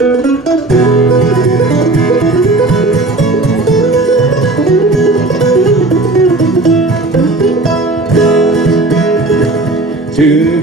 To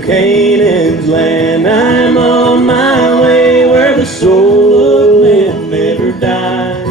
Canaan's land I'm on my way where the soul of man never dies.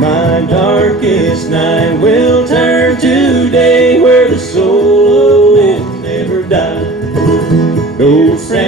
My darkest night will turn to day where the soul of man never dies. No friends,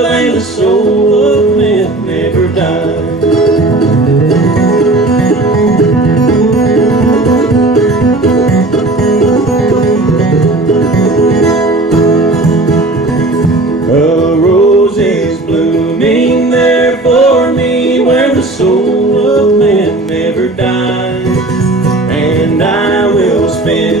will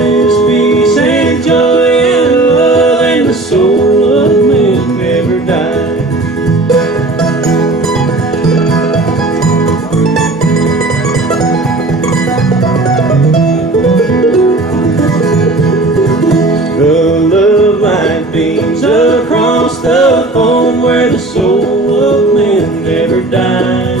where the soul of man never dies.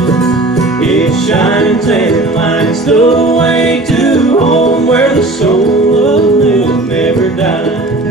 It shines and lights the way to home where the soul of man never dies.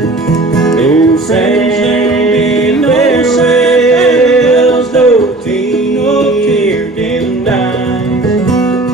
No sand, no sails, no tea, no tear dim dies.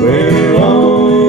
Where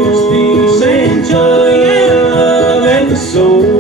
is peace and joy and love and the soul